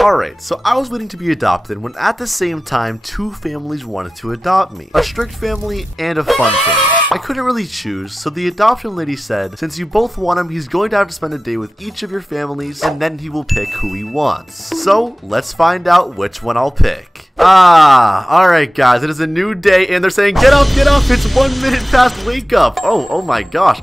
Alright, so I was waiting to be adopted when at the same time two families wanted to adopt me. A strict family and a fun family. I couldn't really choose, so the adoption lady said, since you both want him, he's going to have to spend a day with each of your families, and then he will pick who he wants. So, let's find out which one I'll pick. Ah, alright guys, it is a new day, and they're saying, get up, get up, it's one minute past wake up. Oh, oh my gosh,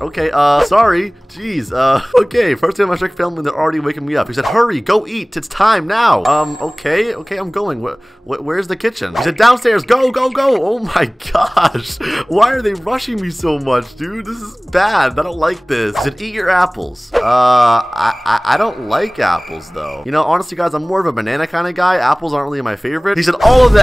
okay, uh, sorry, jeez, uh, okay, first day of my strict family, they're already waking me up. He said, hurry, go eat, it's time now. Um, okay, okay, I'm going. Wh wh where's the kitchen? He said, downstairs, go, go, go. Oh my gosh, why are they rushing me so much, dude? This is bad, I don't like this. He said, eat your apples. Uh, I, I, I don't like apples, though. You know, honestly, guys, I'm more of a banana kind of guy. Apples aren't really my favorite. He said, all of the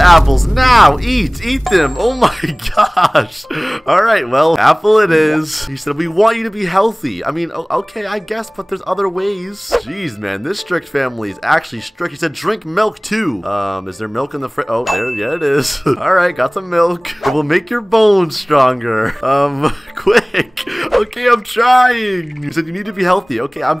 apples, now, eat, eat them. Oh my gosh. All right, well, apple it is. He said, we want you to be healthy. I mean, okay, I guess, but there's other ways. Jeez, man, this strict family is actually strict. He said, drink milk too. Um, is there milk in the fridge? Oh, there, yeah, it is. all right, got some milk. It will make your bones stronger. Um, quick. Okay, I'm trying. He said, you need to be healthy. Okay, I'm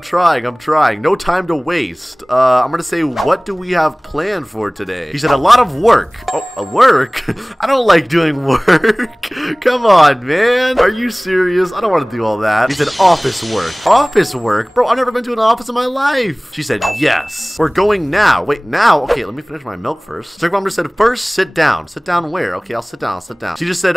trying, I'm trying. No time to waste. Uh, I'm gonna say, what do we have planned for today? He said, a lot of work. Oh, a work? I don't like doing work. Come on, man. Are you serious? I don't want to do all that. He said, office work. Office work? Bro, I've never been to an office in my life. She said, yes. We're going now. Wait, now? Okay, let me finish my milk first. Strict mom just said, first, sit down. Sit down where? Okay, I'll sit down. I'll sit down. She just said,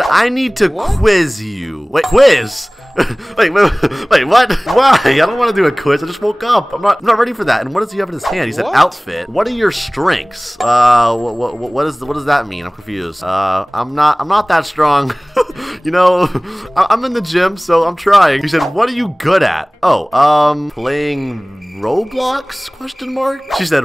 I need to what? quiz you. Wait, quiz? wait, wait, wait, what? Why? I don't want to do a quiz. I just woke up. I'm not, I'm not ready for that. And what does he have in his hand? He said, what? outfit. What are your strengths? Uh, what, what, what, is, what does that mean? I'm confused. Uh, I'm not, I'm not that strong. you know, I'm in the gym, so I'm trying. He said, what are you good at? Oh, um, playing Roblox? Question mark. She said,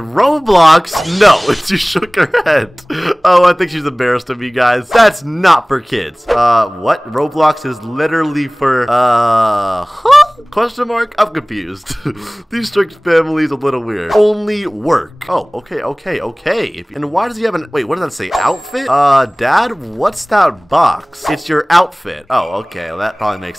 Roblox? No. she shook her head. Oh, I think she's embarrassed of me, guys. That's not for kids. Uh, what? Roblox is literally for, uh, huh? Question mark? I'm confused. These strict families a little weird. Only work. Oh, okay, okay, okay. And why does he have an, wait, what does that say? Outfit? Uh, dad, what's that box? It's your outfit. Oh, okay, well, that probably makes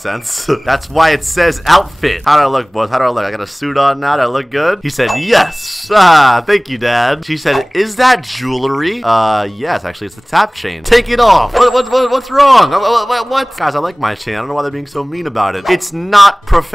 sense. That's why it says outfit. How do I look, boys? How do I look? I got a suit on now. Do I look good? He said, yes. Ah, thank you, dad. She said, is that jewelry? Uh, yes, actually, it's the tap chain. Take it off. What, what, what what's wrong? What, what, what? Guys, I like my chain. I don't know why they're being so mean about it. It's not professional.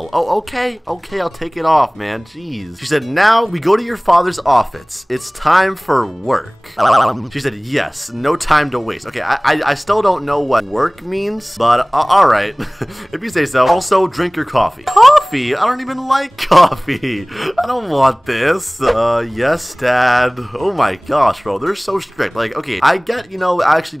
Oh, okay. Okay, I'll take it off, man. Jeez. She said, now we go to your father's office. It's time for work. Um, she said, yes, no time to waste. Okay, I, I, I still don't know what work means, but uh, all right, if you say so. Also, drink your coffee. Coffee? I don't even like coffee. I don't want this. Uh, yes, dad. Oh my gosh, bro, they're so strict. Like, okay, I get, you know, actually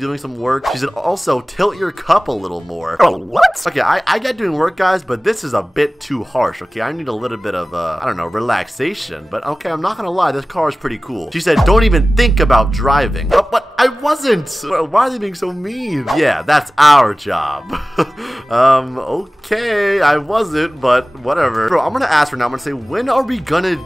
doing some work. She said, also, tilt your cup a little more. Oh, what? Okay, I, I get doing work, guys, but this is a bit too harsh, okay? I need a little bit of, uh, I don't know, relaxation. But, okay, I'm not gonna lie, this car is pretty cool. She said, don't even think about driving. But I wasn't. Why are they being so mean? Yeah, that's our job. um, okay, I wasn't, but whatever. Bro, I'm gonna ask her now. I'm gonna say, when are we gonna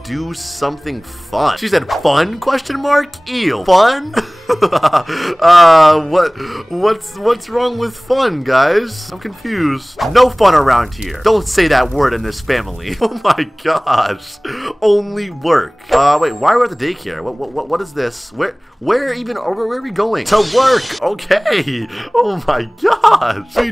do something fun? She said, fun? Question mark? Ew. Fun? uh, what, what's, what's wrong with fun, guys? I'm confused. No fun around here. Don't say that word in this family. Oh my gosh. Only work. Uh, wait, why are we at the daycare? What, what, what is this? Where, where even, are we going? To work. Okay. Oh my gosh. We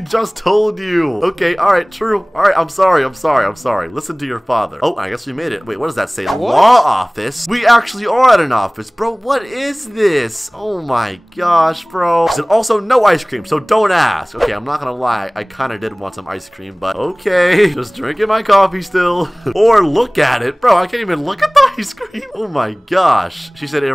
just told you. Okay, all right, true. All right, I'm sorry. I'm sorry. I'm sorry. Listen to your father. Oh, I guess we made it. Wait, what does that say? What? Law office? We actually are at an office, bro. What is this? Oh my gosh, bro. And also, no ice cream, so don't ask. Okay, I'm not gonna lie. I kind of did want some ice cream, but okay. Just drinking my coffee still. or look at it. Bro, I can't even look at ice cream. Oh my gosh. She said it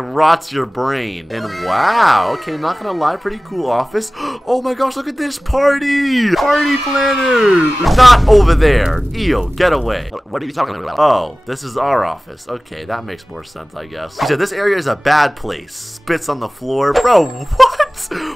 rots your brain. And wow. Okay, not gonna lie. Pretty cool office. Oh my gosh, look at this party. Party planner. Not over there. Eo, get away. What are you talking about? Oh, this is our office. Okay, that makes more sense, I guess. He said this area is a bad place. Spits on the floor. Bro, what?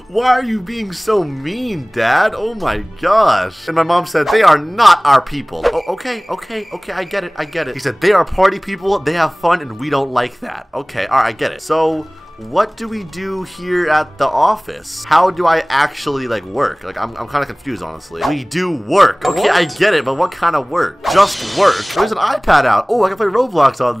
Why are you being so mean, Dad? Oh my gosh. And my mom said, they are not our people. Oh, okay, okay, okay, I get it, I get it. He said, they are party people, they have fun, and we don't like that. Okay, alright, I get it. So, what do we do here at the office? How do I actually like work? Like I'm, I'm kind of confused honestly. We do work. Okay, what? I get it, but what kind of work? Just work. There's an iPad out. Oh, I can play Roblox on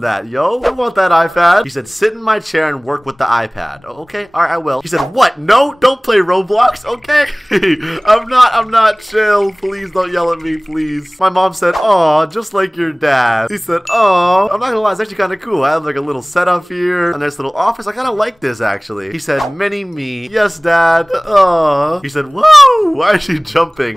that, yo. I want that iPad. He said, sit in my chair and work with the iPad. Oh, okay, all right, I will. He said, what? No, don't play Roblox. Okay, I'm not. I'm not chill. Please don't yell at me, please. My mom said, oh, just like your dad. He said, oh, I'm not gonna lie, it's actually kind of cool. I have like a little setup here, a nice little office. I kind of like this actually. He said, mini me. Yes, dad. Oh. He said, whoa, why is she jumping?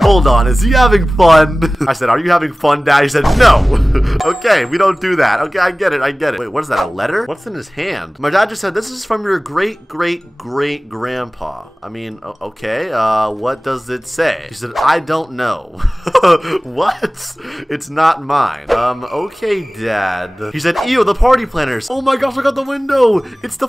Hold on, is he having fun? I said, are you having fun, dad? He said, no. okay, we don't do that. Okay, I get it, I get it. Wait, what is that, a letter? What's in his hand? My dad just said, this is from your great, great, great grandpa. I mean, okay, uh, what does it say? He said, I don't know. what? It's not mine. Um, okay, Dad. He said, ew, the party planners. Oh my gosh, look out the window. It's the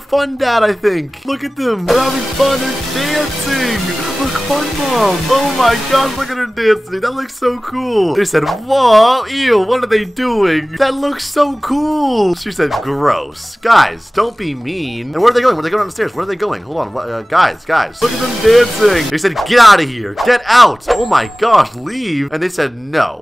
fun dad, I think. Look at them. They're having fun. They're dancing. Look, fun mom. Oh my gosh, look at her dancing. That looks so cool. They said, whoa, ew, what are they doing? That looks so cool. She said, gross. Guys, don't be mean. And where are they going? Where are they going downstairs? Where are they going? Hold on, uh, guys, guys. Look at them dancing. They said, get out of here. Get out. Oh my gosh, leave. And they said, no.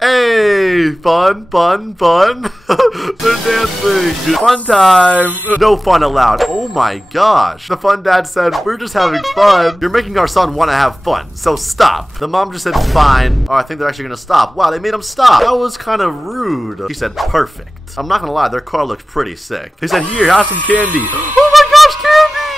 Hey, fun, fun, fun. They're dancing. Fun time. No fun allowed. Oh my gosh. The fun dad said, we're just having fun. You're making our son want to have fun, so stop. The mom just said, fine. Oh, I think they're actually going to stop. Wow, they made him stop. That was kind of rude. He said, perfect. I'm not to lie, their car looks pretty sick. He said, here, have some candy. Oh,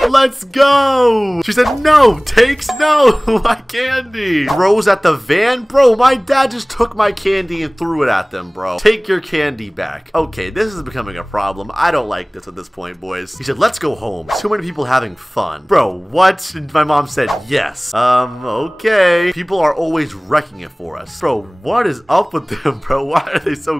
Let's go. She said, no, takes no. my candy. Throws at the van. Bro, my dad just took my candy and threw it at them, bro. Take your candy back. Okay, this is becoming a problem. I don't like this at this point, boys. He said, let's go home. Too many people having fun. Bro, what? My mom said, yes. Um, okay. People are always wrecking it for us. Bro, what is up with them, bro? Why are they so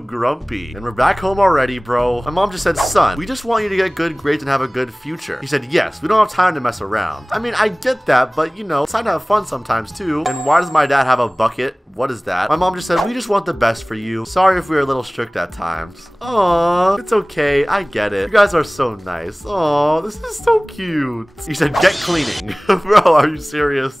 grumpy? And we're back home already, bro. My mom just said, son, we just want you to get good grades and have a good future. He said, yes, we don't have time to mess around. I mean, I get that, but you know, it's time to have fun sometimes too. And why does my dad have a bucket? What is that? My mom just said, we just want the best for you. Sorry if we were a little strict at times. Aww, it's okay. I get it. You guys are so nice. Aww, this is so cute. He said, get cleaning. Bro, are you serious?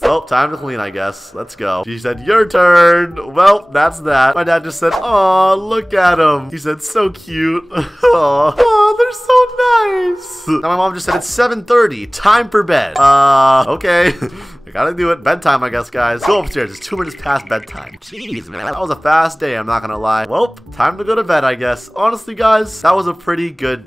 Well, time to clean, I guess. Let's go. She said, your turn. Well, that's that. My dad just said, aw, look at him. He said, so cute. Aww. Aww, they're so nice. Now my mom just said, it's 7.30. Time for bed. Uh, okay. Gotta do it. Bedtime, I guess, guys. Go upstairs. It's two minutes past bedtime. Jeez, man. That was a fast day, I'm not gonna lie. Well, time to go to bed, I guess. Honestly, guys, that was a pretty good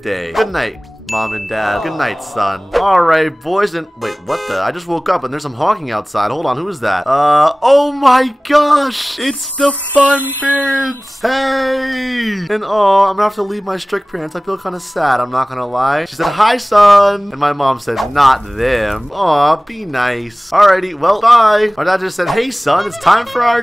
day. Good night mom and dad. Good night, son. All right, boys and wait, what the? I just woke up and there's some honking outside. Hold on, who is that? Uh, oh my gosh, it's the fun parents. Hey, and oh, I'm gonna have to leave my strict parents. I feel kind of sad. I'm not gonna lie. She said, hi, son. And my mom said, not them. Aw, be nice. Alrighty, well, bye. My dad just said, hey, son, it's time for our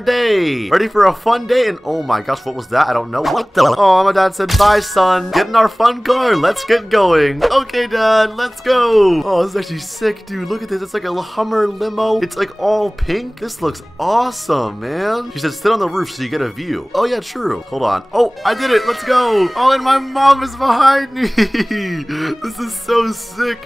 day. Ready for a fun day? And oh my gosh, what was that? I don't know. What the? Oh, my dad said, bye, son. Get in our fun car. Let's get going. Okay, Dad, let's go. Oh, this is actually sick, dude. Look at this. It's like a Hummer limo. It's like all pink. This looks awesome, man. She said, sit on the roof so you get a view. Oh, yeah, true. Hold on. Oh, I did it. Let's go. Oh, and my mom is behind me. this is so sick,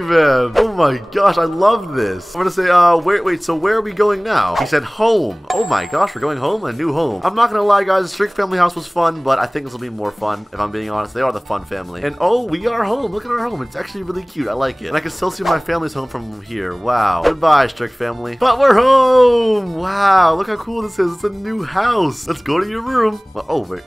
man. Oh my gosh, I love this. I'm gonna say, uh, wait, wait, so where are we going now? He said home. Oh my gosh, we're going home, a new home. I'm not gonna lie, guys, Strict Family House was fun, but I think this will be more fun, if I'm being honest. They are the fun family. And oh, we are home. Look at our home. It's actually really cute. I like it. And I can still see my family's home from here. Wow. Goodbye, Strict family. But we're home. Wow. Look how cool this is. It's a new house. Let's go to your room. Well, oh, wait.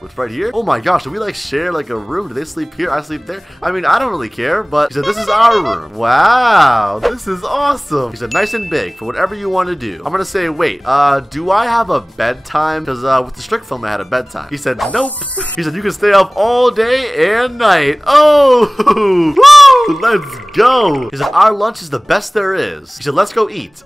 What's right here? Oh my gosh. Do we like share like a room? Do they sleep here? I sleep there? I mean, I don't really care, but he said, this is our room. Wow. This is awesome. He said, nice and big for whatever you want to do. I'm going to say, wait, uh, do I have a bedtime? Because uh, with the Strict film, I had a bedtime. He said, nope. He said, you can stay up all day and night. Oh, woo, Let's go. He said, our lunch is the best there is. He said, let's go eat.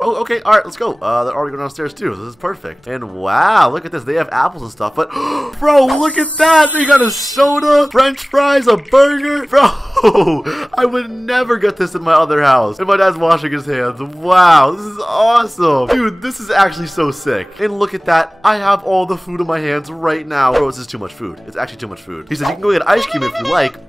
Oh, okay. All right, let's go. Uh, they're already going downstairs too. This is perfect. And wow, look at this. They have apples and stuff. But, bro, look at that. They got a soda, french fries, a burger. Bro, I would never get this in my other house. And my dad's washing his hands. Wow, this is awesome. Dude, this is actually so sick. And look at that. I have all the food in my hands right now. Bro, this is too much food. It's actually too much food. He said, you can go get ice cream if you like.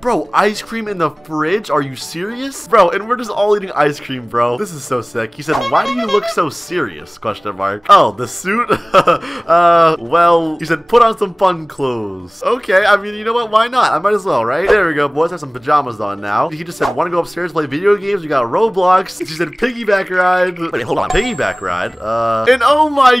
Bro, ice cream in the fridge? Are you serious? Bro, and we're just all eating ice cream, bro. This is so sick. He said, why do you look so serious? Question mark. Oh, the suit? uh, well, he said, put on some fun clothes. Okay, I mean, you know what? Why not? I might as well, right? There we go, boys. I have some pajamas on now. He just said, want to go upstairs play video games? We got Roblox. She said, piggyback ride. Wait, hold on. Piggyback ride? Uh, and oh my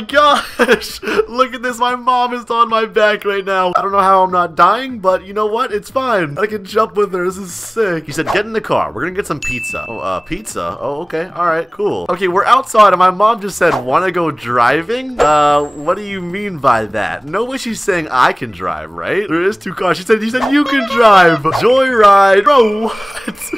gosh, look at this. My mom is on my back right now. I don't know how I'm not dying, but you know what? It's fine. I can jump with her. This is sick. He said, get in the car. We're gonna get some pizza. Oh, uh, pizza? Oh, okay. All right, cool. Okay, we're outside, and my mom just said, want to go driving? Uh, what do you mean by that? No way she's saying I can drive, right? There is two cars. She said, he said you can drive. Joyride. Bro, what?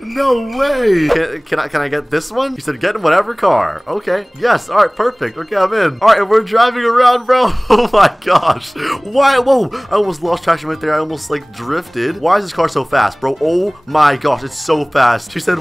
No way. Can, can I can I get this one? He said, get in whatever car. Okay. Yes. All right. Perfect. Okay, I'm in. All right, and we're driving around, bro. Oh my gosh. Why? Whoa. I almost lost traction right there. I almost like drifted. Why is this car so fast, bro? Oh my gosh. It's so fast. She said,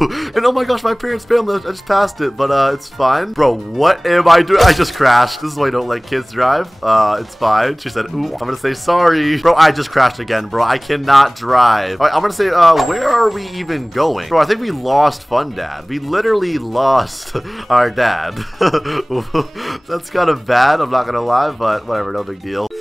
And oh my gosh, my parents failed. I just passed it, but uh, it's fine. Bro, what am I doing? I just crashed. This is why I don't let kids drive. Uh, it's fine. She said, ooh, I'm gonna say sorry. Bro, I just crashed again, bro. I cannot drive. All right, I'm gonna say, uh, where are we even going? Bro, I think we lost Fun Dad. We literally lost our dad. That's kind of bad, I'm not gonna lie, but whatever, no big deal.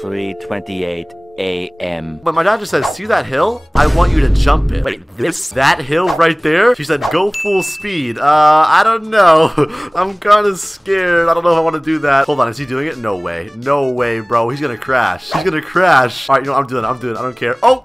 328 a.m. But my dad just said, see that hill? I want you to jump it. Wait, this? That hill right there? She said, go full speed. Uh, I don't know. I'm kind of scared. I don't know if I want to do that. Hold on, is he doing it? No way. No way, bro. He's gonna crash. He's gonna crash. All right, you know, I'm doing it. I'm doing it. I don't care. Oh,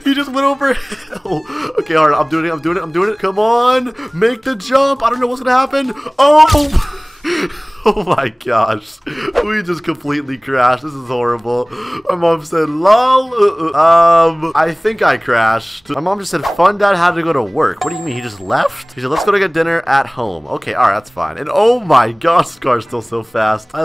he just went over hill. Okay, all right, I'm doing it. I'm doing it. I'm doing it. Come on. Make the jump. I don't know what's gonna happen. Oh! Oh my gosh. We just completely crashed. This is horrible. My mom said, lol. Um, I think I crashed. My mom just said, fun dad had to go to work. What do you mean? He just left? He said, let's go to get dinner at home. Okay, all right, that's fine. And oh my gosh, this car's still so fast. I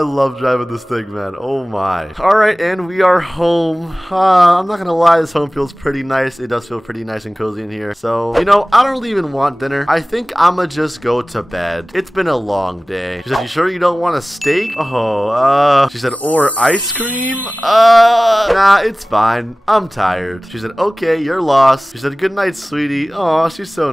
love driving this thing, man. Oh my. All right, and we are home. Uh, I'm not gonna lie, this home feels pretty nice. It does feel pretty nice and cozy in here. So, you know, I don't really even want dinner. I think I'ma just go to bed. It's been a long day. She said, you sure you don't want a steak? Oh, uh, she said, or ice cream? Uh, nah, it's fine. I'm tired. She said, okay, you're lost. She said, good night, sweetie. Oh, she's so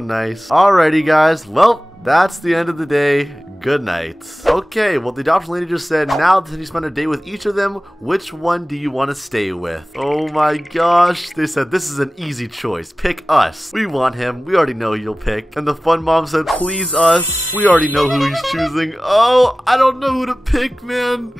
nice. Alrighty, guys. Well, that's the end of the day. Good night. Okay, well, the adoption lady just said, now that you spend a day with each of them, which one do you want to stay with? Oh my gosh. They said, this is an easy choice. Pick us. We want him. We already know you'll pick. And the fun mom said, please us. We already know who he's choosing. Oh, I don't know who to pick, man.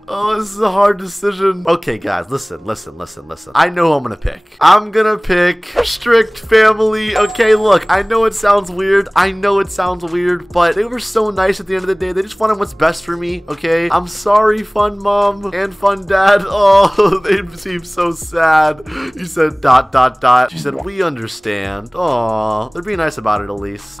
Oh, this is a hard decision. Okay, guys, listen, listen, listen, listen. I know who I'm gonna pick. I'm gonna pick strict family. Okay, look, I know it sounds weird. I know it sounds weird, but they were so nice at the end of the day. They just wanted what's best for me, okay? I'm sorry, fun mom and fun dad. Oh, they seem so sad. He said dot, dot, dot. She said, we understand. Oh, they're being nice about it at least.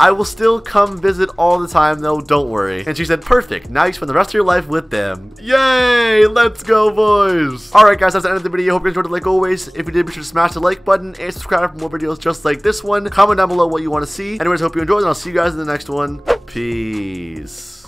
I will still come visit all the time though, don't worry. And she said, perfect. Now you spend the rest of your life with them. Yay! Let's go, boys! Alright, guys, that's the end of the video. Hope you enjoyed it like always. If you did, be sure to smash the like button and subscribe for more videos just like this one. Comment down below what you want to see. Anyways, hope you enjoyed, and I'll see you guys in the next one. Peace.